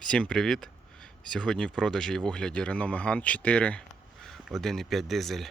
Всім привіт! Сьогодні в продажі і в огляді Renault Megane 4, 1,5 дизель,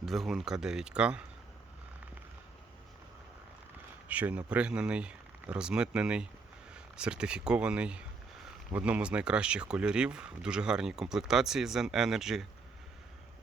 двигунка 9К. Щойно пригнаний, розмитнений, сертифікований в одному з найкращих кольорів, в дуже гарній комплектації Zen Energy.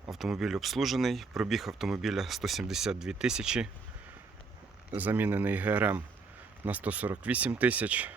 Автомобіль обслужений, пробіг автомобіля 172 тисячі, замінений ГРМ на 148 тисяч.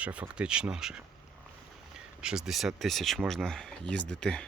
Ще фактично 60 тисяч можна їздити.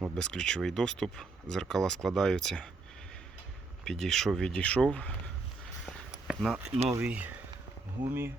От безключовий доступ. Зеркала складаються. Підійшов, відійшов. На новій гумі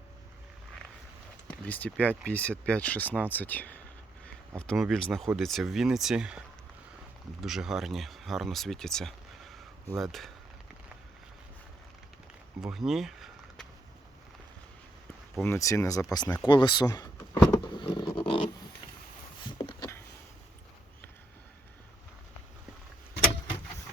205, 55, 16. Автомобіль знаходиться в Вінниці. Дуже гарні, гарно світяться LED вогні повноцінне запасне колесо.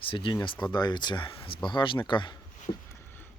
Сидіння складаються з багажника.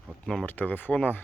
От номер телефона.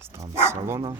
Стан салона.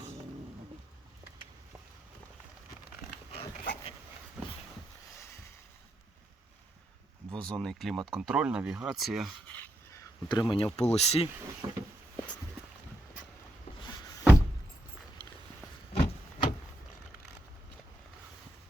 Двозонний клімат-контроль, навігація, утримання в полосі.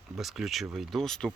Безключовий доступ.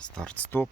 Старт-стоп.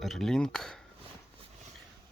Airlink.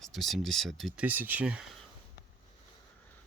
172 тисячі.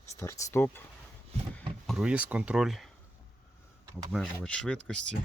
Старт-стоп. Круїз контроль. Обмежувач швидкості.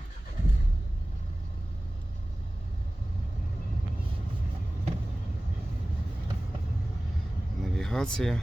Навігація.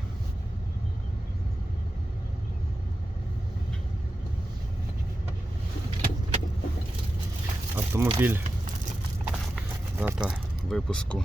Автомобіль. Дата випуску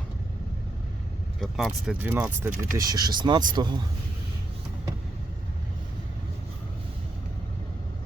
15.12.2016.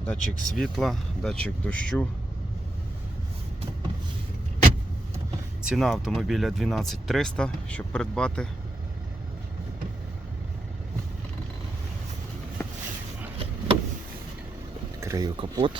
Датчик світла, датчик дощу. Ціна автомобіля 12300, щоб придбати. Крию капот.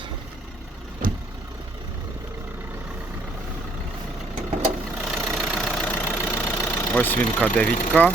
Ось він К9К.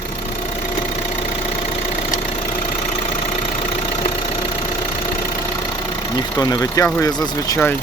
Ніхто не витягує зазвичай.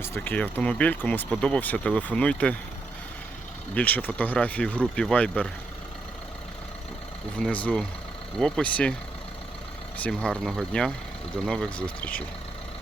Ось такий автомобіль. Кому сподобався, телефонуйте. Більше фотографій в групі Viber внизу в описі. Всім гарного дня і до нових зустрічей.